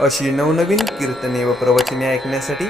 अशी नवनवीन कीर्तने व प्रवचने ऐकण्यासाठी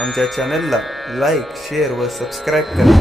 आमच्या चॅनलला लाईक शेअर व सबस्क्राईब करा.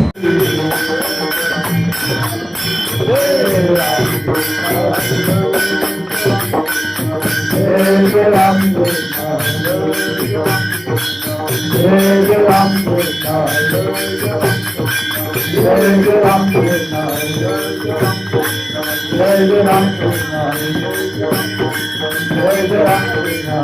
Krishna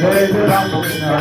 Hare Ram Krishna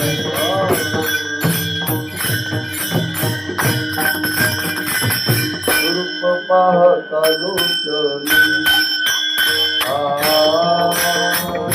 Rupa Mahata Gopani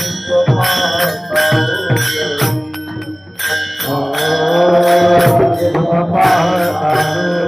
Rupa Mahata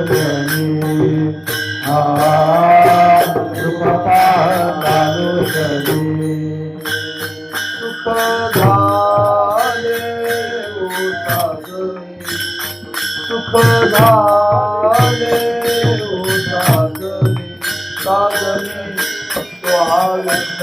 Gopani सुख झाले सागरी साधने स्वागत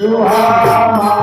तुम्हाला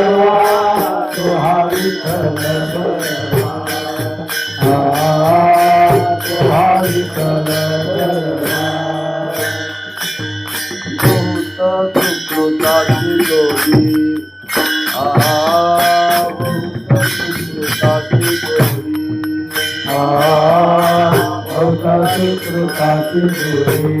থাকি ধরি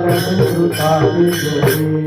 আনন্দু থাকি ধরি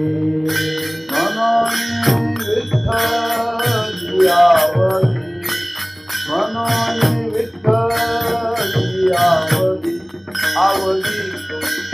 आवली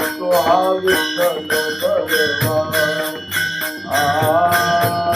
सुहावित भगवान आ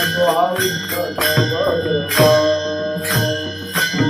सुहावित भगवान